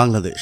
বাংলাদেশ,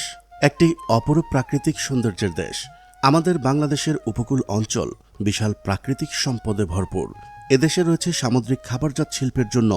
একটি অপরূপ প্রাকৃতিক সৌন্দর্যের দেশ। আমাদের বাংলাদেশের উপকূল অঞ্চল বিশাল প্রাকৃতিক সম্পদে ভরপুর। এদেশে রয়েছে সামুদ্রিক খাবারজাত শিল্পের জন্য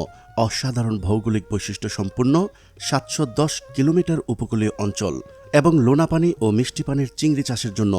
অসাধারণ ভৌগোলিক বৈশিষ্ট্য সম্পন্ন সাতশো দশ কিলোমিটার উপকূলীয় অঞ্চল এবং লোনাপানি ও মিষ্টি পানির চিংড়ি চাষের জন্য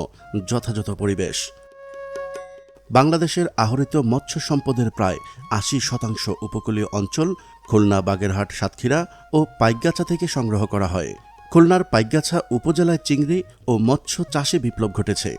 যথাযথ পরিবেশ। বাংলাদেশের আহরিত মৎস্য সম্পদের প্রায় আশি শতাংশ উপকূলীয় অঞ্চল খুলনা, বাগেরহাট, সাতক্ষীরা ও পাইকগাছা থেকে সংগ্রহ করা হয়। খুলনার পাইকগাছা উপজেলায় চিংড়ি ও মৎস্য চাষে বিপ্লব ঘটেছে।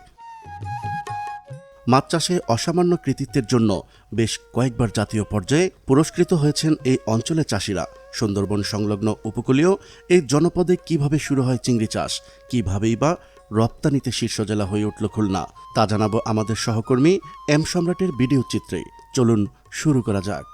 মাছ চাষে অসামান্য কৃতিত্বের জন্য বেশ কয়েকবার জাতীয় পর্যায়ে পুরস্কৃত হয়েছেন এই অঞ্চলের চাষিরা। সুন্দরবন সংলগ্ন উপকূলীয় এই জনপদে কীভাবে শুরু হয় চিংড়ি চাষ, কিভাবেই বা রপ্তানিতে শীর্ষ জেলা হয়ে উঠল খুলনা, তা জানাব আমাদের সহকর্মী এম সম্রাটের ভিডিও চিত্রে। চলুন শুরু করা যাক।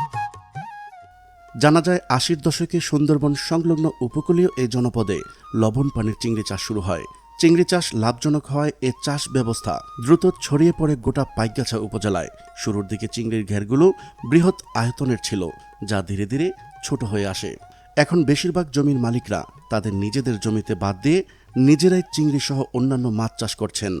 জানা যায় আশির দশকে সুন্দরবন সংলগ্ন উপকূলীয় এই জনপদে লবণ পানির চিংড়ি চাষ শুরু হয়। চিংড়ি চাষ লাভজনক হয় এ চাষ ব্যবস্থা দ্রুত ছড়িয়ে পড়ে গোটা পাইকগাছা উপজেলায়। শুরুর দিকে চিংড়ির ঘেরগুলো বৃহৎ আয়তনের ছিল, যা ধীরে ধীরে ছোট হয়ে আসে। এখন বেশিরভাগ জমির মালিকরা তাদের নিজেদের জমিতে বাদ দিয়ে নিজেরাই চিংড়ি সহ অন্যান্য মাছ চাষ করছেন।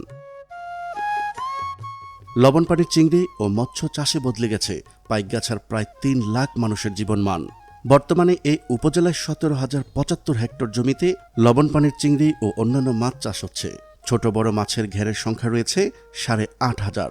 লবণ পানির চিংড়ি ও মৎস্য চাষে বদলে গেছে। পাইকগাছার প্রায় তিন লাখ মানুষের জীবনমান। বর্তমানে এই উপজেলায় সতেরো হাজার পঁচাত্তর হেক্টর জমিতে লবণ পানির চিংড়ি ও অন্যান্য মাছ চাষ হচ্ছে। ছোট বড় মাছের ঘেরের সংখ্যা রয়েছে সাড়ে আট হাজার।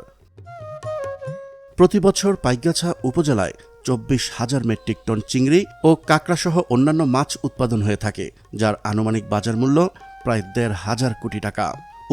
প্রতি বছর পাইকগাছা উপজেলায় চব্বিশ হাজার মেট্রিক টন চিংড়ি ও কাঁকড়াসহ অন্যান্য মাছ উৎপাদন হয়ে থাকে, যার আনুমানিক বাজার মূল্য প্রায় দেড় হাজার কোটি টাকা।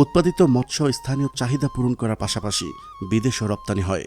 উৎপাদিত মৎস্য স্থানীয় চাহিদা পূরণ করার পাশাপাশি বিদেশও রপ্তানি হয়।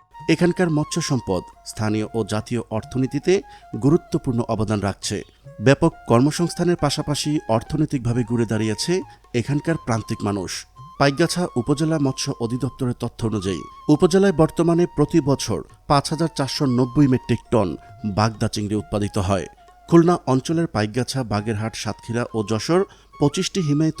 এখানকার মৎস্য সম্পদ স্থানীয় ও জাতীয় অর্থনীতিতে গুরুত্বপূর্ণ অবদান রাখছে। ব্যাপক কর্মসংস্থানের পাশাপাশি অর্থনৈতিকভাবে ঘুরে দাঁড়িয়েছে এখানকার প্রান্তিক মানুষ। পাইকগাছা উপজেলা মৎস্য অধিদপ্তরের তথ্য অনুযায়ী, উপজেলায় বর্তমানে প্রতি বছর পাঁচ হাজার চারশো নব্বই মেট্রিক টন বাগদা চিংড়ি উৎপাদিত হয়। খুলনা অঞ্চলের পাইকগাছা, বাগেরহাট, সাতক্ষীরা ও যশোর পঁচিশটি হিমায়িত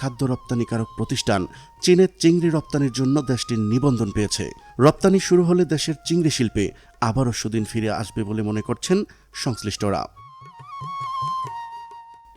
খাদ্য রপ্তানিকারক প্রতিষ্ঠান চীনের চিংড়ি রপ্তানির জন্য দেশটির নিবন্ধন পেয়েছে। রপ্তানি শুরু হলে দেশের চিংড়ি শিল্পে আবারও সুদিন ফিরে আসবে বলে মনে করছেন সংশ্লিষ্টরা।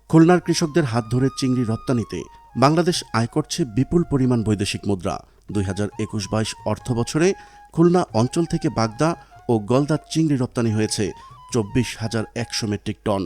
খুলনার কৃষকদের হাত ধরে চিংড়ি রপ্তানিতে বাংলাদেশ আয় করছে বিপুল পরিমাণ বৈদেশিক মুদ্রা। দুই হাজার একুশ বাইশ অর্থ বছরে খুলনা অঞ্চল থেকে বাগদা ও গলদা চিংড়ি রপ্তানি হয়েছে চব্বিশ হাজার একশো মেট্রিক টন।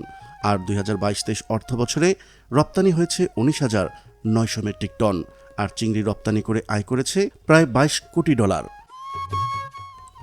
আর দুই হাজার বাইশ তেইশ অর্থ বছরে রপ্তানি হয়েছে উনিশ হাজার নয়শো মেট্রিক টন, আর চিংড়ি রপ্তানি করে আয় করেছে প্রায় বাইশ কোটি ডলার।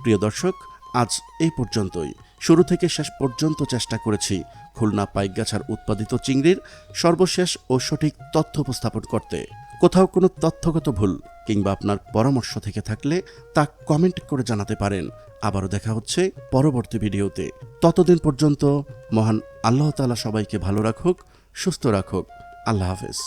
প্রিয় দর্শক, আজ এই পর্যন্তই। শুরু থেকে শেষ পর্যন্ত চেষ্টা করেছি খুলনা পাইকগাছার উৎপাদিত চিংড়ির সর্বশেষ ও সঠিক তথ্য উপস্থাপন করতে। কোথাও কোনো তথ্যগত ভুল কিংবা আপনার পরামর্শ থেকে থাকলে তা কমেন্ট করে জানাতে পারেন। আবারও দেখা হচ্ছে পরবর্তী ভিডিওতে। ততদিন পর্যন্ত মহান আল্লাহ তালা সবাইকে ভালো রাখুক, সুস্থ রাখুক। আল্লাহ হাফেজ।